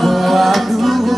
how I knew.